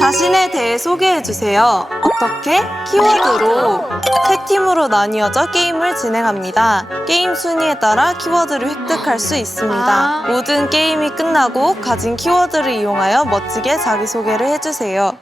자신에 대해 소개해 주세요. 어떻게? 키워드로 세 팀으로 나뉘어져 게임을 진행합니다. 게임 순위에 따라 키워드를 획득할 수 있습니다. 모든 게임이 끝나고 가진 키워드를 이용하여 멋지게 자기소개를 해주세요.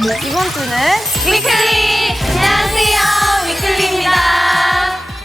이번 주는 위클리! 안녕하세요. 위클리입니다.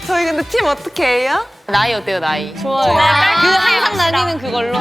저희 근데 팀 어떻게 해요? 나이 어때요 나이? 좋아요. 그 항상 나뉘는 그걸로.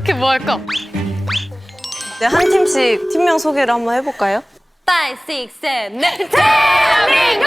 아 어떻게 뭐 할까? 네, 한 팀씩 팀명 소개를 한번 해볼까요? 5, 6, 7, 8. 대한민국!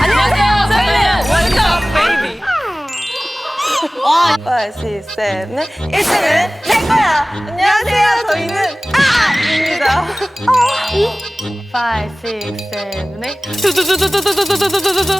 안녕하세요. 저희는 월드컵 베이비. 5, 6, 7, 8 1등은 내 거야! 안녕하세요, 저희는 아입니다. 5, 6, 7, 8 두두두두두두두두두두두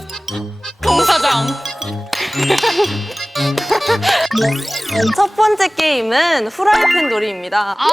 공사장 첫 번째 게임은 후라이팬 놀이입니다. 아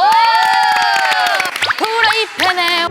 후라이팬에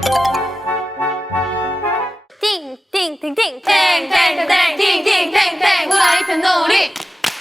띵띵띵띵 땡땡땡 띵띵땡땡 후라이팬 놀이.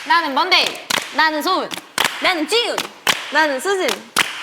나는 먼데이 나는 소은 나는 지훈. 나는 수진.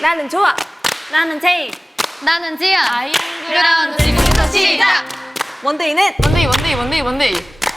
나는 좋아. 나는 제이. 나는 지연 그럼 지금부터 시작 먼데이는 먼데이 먼데이 먼데이 먼데이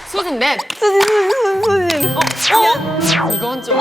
수진 넷 수진, 수진, 수진. 어? 이건 좀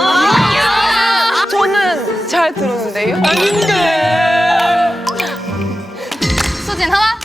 저는 잘 들었는데요? 수진 하나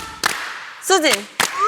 수진.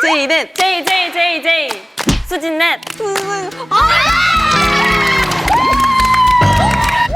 제이는 제이 제이 제이 제이. 수진 넷. 수진.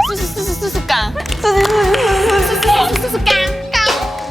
수수수수수깡 수진, 수진.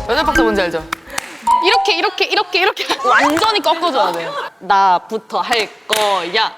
여덟 박자 뭔지 알죠? 이렇게 이렇게 이렇게 이렇게 완전히 꺾어줘야 돼요. 나부터 할 거야.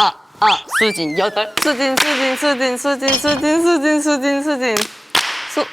아, 아, 수진 여덟. 수진, 수진, 수진, 수진, 수진, 수진, 수진, 수진. 수.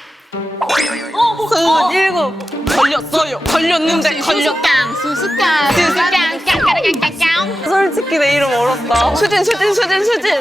수 일곱. 걸렸어요. 걸렸는데 걸렸깡. 수수깡. 수수깡. 깡깡깡깡깡. 솔직히 내 이름 어렵다. 수진, 수진, 수진, 수진.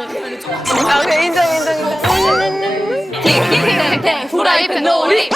아, 오케이, 인정, 인정, 인정. 팅팅팅팅 후라이팬 놀이.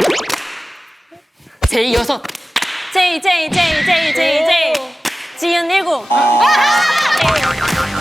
제이 여섯. 제이 제이 제이 제이 제이 제이. 지윤 일곱.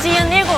지윤 일곱.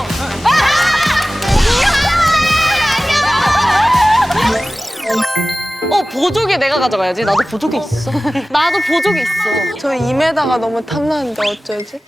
어 보조개 내가 가져가야지. 나도 보조개 있어. 나도 보조개 있어. 저 2m가 너무 탐나는데 어쩌지?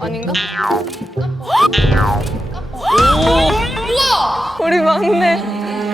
아닌가? 우리 막내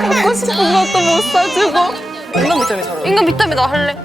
갖고 싶은 것도 못 사주고 인간 비타민 잘 어울려. 인간 비타민 나 할래.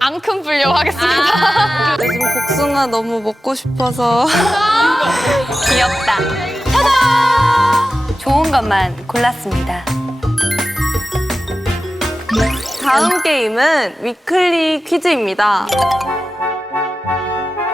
앙큼 불려 하겠습니다. 요즘 복숭아 너무 먹고 싶어서 귀엽다. 짜잔! 좋은 것만 골랐습니다. 다음 게임은 위클리 퀴즈입니다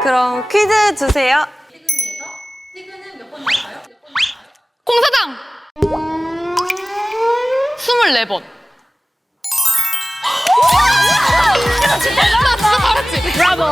그럼 퀴즈 주세요 공사장! 24번. 나 진짜 잘했지? 브라보!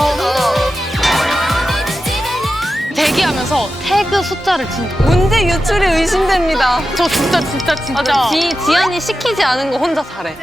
대기하면서 태그 숫자를 진짜. 문제 유출이 의심됩니다 저 진짜, 진짜, 진짜. 맞아. 지, 지연이 시키지 않은 거 혼자 잘해.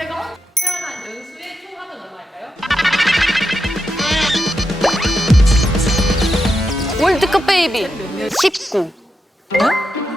월드컵 베이비 19.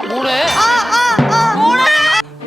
뭐래?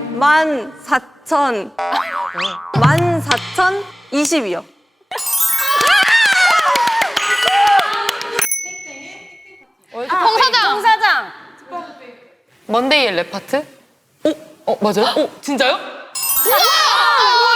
만 사천 만 사천 이십이요 홍사장! 홍사장. 먼데이의 랩 파트? 어? 어, 맞아요? 어, 진짜요? 우와!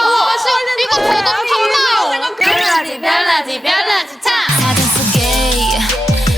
우와! 이거 저도 탐나요! 별나지 별나지 별나지 참. 사전 속에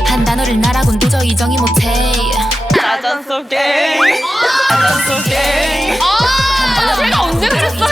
한 단어를 나라곤 도저히 정의 못해 짜잔 속에 짜잔 속에 아, 제가 언제 그랬어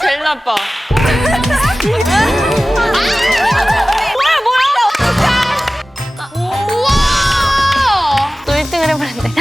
제일 나빠 우와! 또 1등을 해버렸네.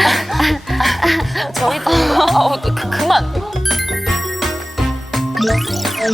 어, 그, 그만.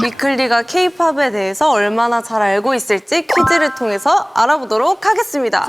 위클리가 케이팝에 대해서 얼마나 잘 알고 있을지 퀴즈를 통해서 알아보도록 하겠습니다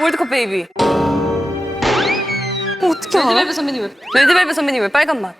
월드컵 베이비. 어떻게 알아? 레드벨벳 선배님 왜? 레드벨벳 선배님 왜 빨간 맛?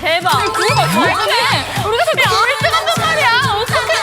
대박. 그거 봐, 잘하네. 우리가 자꾸 1등 한단 말이야. 어떡해.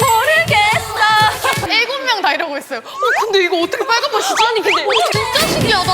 모르겠어. 일곱 명 다 이러고 있어요. 어, 근데 이거 어떻게 빨간 맛이지? 아니, 근데. 어, 진짜 신기하다.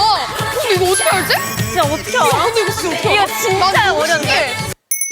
근데 이거 어떻게 알지? 진짜 어떻게 알아? 근데 이거 진짜 어떻게 이거? 진짜 난 너무 어렵네. 신기해.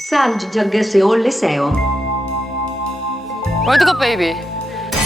San Giorgio Liceo. 월드컵 베이비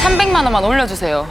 300만 원만 올려주세요.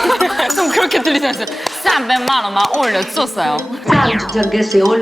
좀 그렇게 들리지 않았어요? 300만 원만 올려줬어요.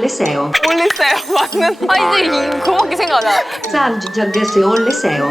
Liceo. 올리세요. 맞는. 아 이제 이- 그거밖에 생각 안 나. Liceo.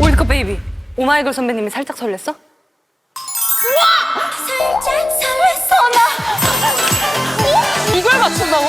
월드컵 베이비. 오마이걸 선배님이 살짝 설렜어? 이걸 맞춘다고?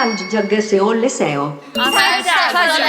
San Giorgio Liceo. 아 살짝 살짝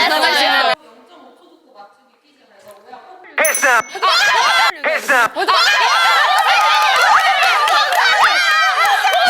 살짝.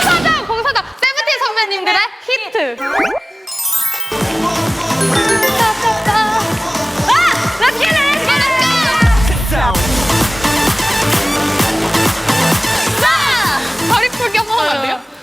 공사장 공사장 세븐틴 선배님들의 히트.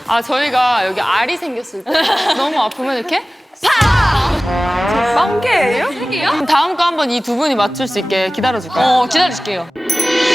아 저희가 여기 알이 생겼을 때 너무 아프면 이렇게 파! 빵개예요? 그럼 다음 거 한번 이 두 분이 맞출 수 있게 기다려줄까요? 어, 기다려줄게요.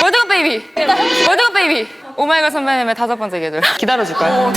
월드컵 베이비! 월드컵 베이비! 오마이걸 선배님의 다섯 번째 계절. 기다려줄까요?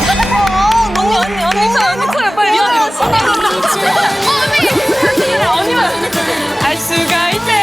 언니 언니 언니 저 언니 쳐요 빨리. 미안해. 언니만 알 수가 있대. 아!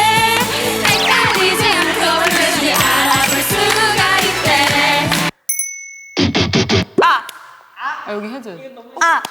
여기 해줘요. 아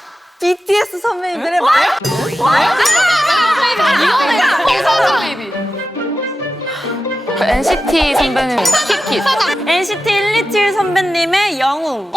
BTS 선배님들의 말. 이거는 홍사장 베이비. NCT 선배님 키키. NCT 127 선배님의 영웅.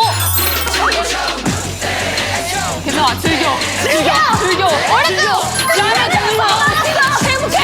괜찮아 즐겨 즐겨 즐겨 어렸어 나는 즐겨 행복해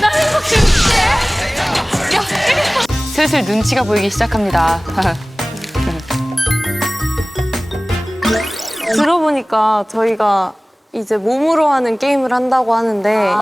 나 행복해 슬슬 눈치가 보이기 시작합니다 들어보니까 저희가 이제 몸으로 하는 게임을 한다고 하는데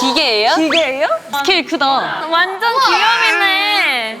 기계예요? 기계예요? 스케일 크다 완전 귀염이네.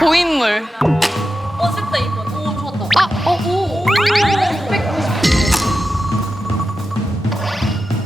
고인물 어쨌다 이번. 오 좋았다. 아, 어, 오.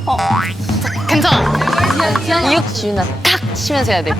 어, 괜찮아. 이육 지윤아 탁 치면서 해야 돼.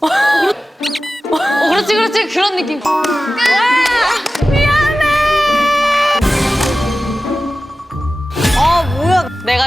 어, 그렇지, 그렇지. 그런 느낌. 아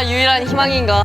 유일한 희망인가?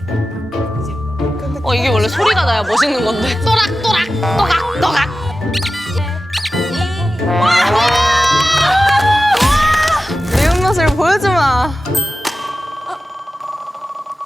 어, 이게 원래 소리가 나야 멋있는 건데. 또락, 또락, 또각, 또각. 매운 맛을 보여주마.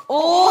오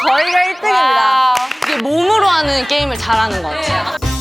저희가 1등입니다. 아, 이게 몸으로 하는 게임을 잘하는 것 같아요.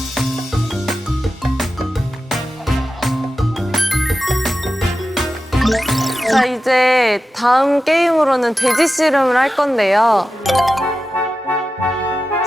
자 이제 다음 게임으로는 돼지 씨름을 할 건데요.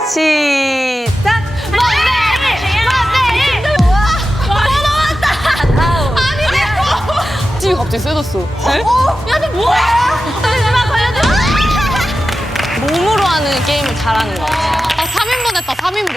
시작. 지금 갑자기 세졌어. 야, 너 뭐야? 몸으로 하는 게임을 잘하는 것 같아요. 아, 3인분 했다, 3인분.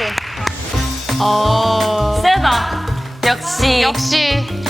어. 세다. 역시. 역시.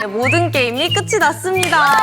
네, 모든 게임이 끝이 났습니다.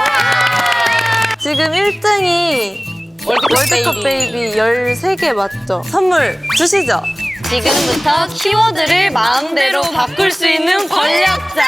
지금 1등이 월드컵 베이비 13개 맞죠? 선물 주시죠. 지금부터 키워드를 마음대로 바꿀 수 있는 권력자!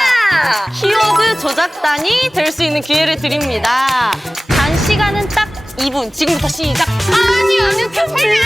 키워드 조작단이 될 수 있는 기회를 드립니다. 단 시간은 딱 2분. 지금부터 시작. 아니, 아니, 그 플레이!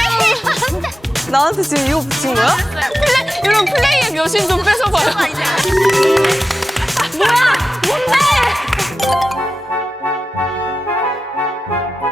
나한테 지금 이거 붙인 거야? 플레이, 여러분 플레이의 묘심 좀 뺏어봐요.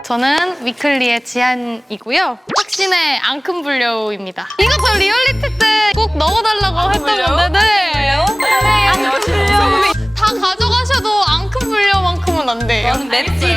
저는 위클리의 지안이고요. 확신의 앙큼 불려우입니다. 이거 저 리얼리티 때 꼭 넣어달라고 했던 건데, 네. 앙큼 불려우. 다 가져가셔도 앙큼 불려만큼은 안 돼요. 맵찔.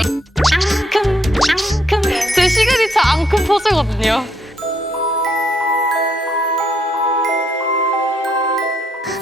앙큼, 앙큼. 제 시그니처 앙큼 포즈거든요.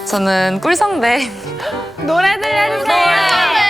저는 꿀성대. 노래 들려주세요.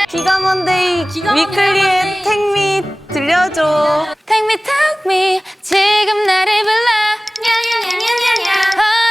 기가먼데이 위클리의 택미 들려줘. Take me, take me. 지금 나를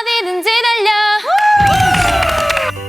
어디든지 달려.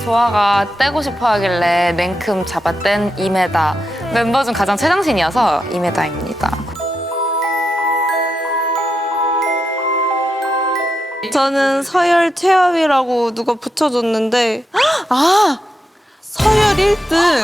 조아가 떼고 싶어 하길래 맨큼 잡아 뗀 2m. 멤버 중 가장 최장신이어서 2m입니다. 저는 서열 최하위라고 누가 붙여줬는데 아 서열 1등.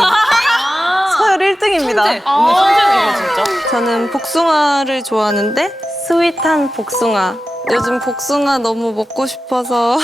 서열 1등입니다. 선생님이에요, 진짜. 저는 복숭아를 좋아하는데 스윗한 복숭아. 요즘 복숭아 너무 먹고 싶어서.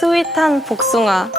스윗한 복숭아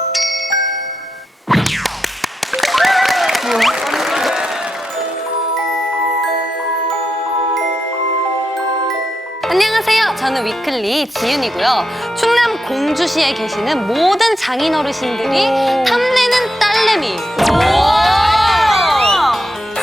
저는 위클리 지윤이고요. 충남 공주시에 계시는 모든 장인 어르신들이 탐내는 딸내미.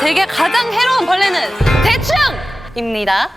제게 가장 해로운 벌레는 대충입니다.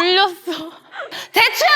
울렸어. 대충!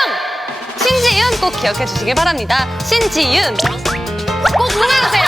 신지윤 꼭 기억해 주시길 바랍니다. 신지윤. 꼭 보내주세요.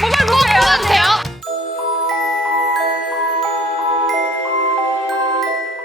꼭 보내주세요.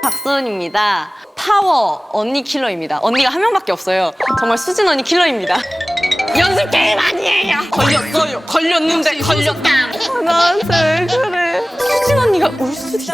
박소은입니다. 파워 언니 킬러입니다. 언니가 한 명밖에 없어요. 정말 수진 언니 킬러입니다. 연습 게임 아니에요. 걸렸어요. 걸렸는데 걸렸다. 나한테 왜 그래 수진 언니가 울 수도 있어.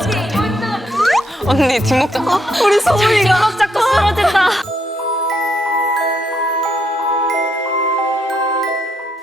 언니 뒷목 잡고. 우리 소희가 자꾸 쓰러진다.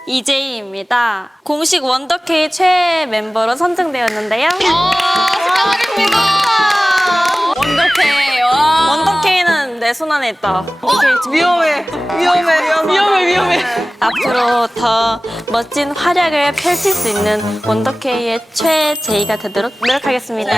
이제이입니다. 공식 원더케이 최애 멤버로 선정되었는데요. 축하드립니다. 내 손 안에 있다. 위험해. 위험해. 위험해. 위험해 앞으로 더 멋진 활약을 펼칠 수 있는 원더케이의 최애 제이가 되도록 노력하겠습니다.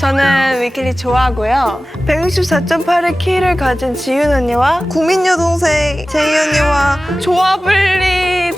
저는 위클리 좋아하고요. 164.8의 키를 가진 지윤 언니와 구민 여동생 제이 언니와 조합을리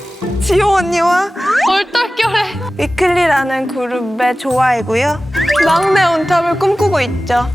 지호 언니와 얼떨결에. 위클리라는 그룹의 좋아이고요. 막내 온탑을 꿈꾸고 있죠.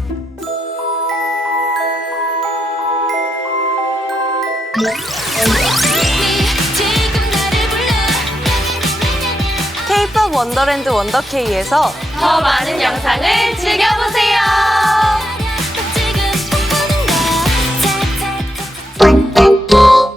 K-pop 원더랜드 원더케이에서 더 많은 영상을 즐겨보세요.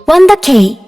원더케이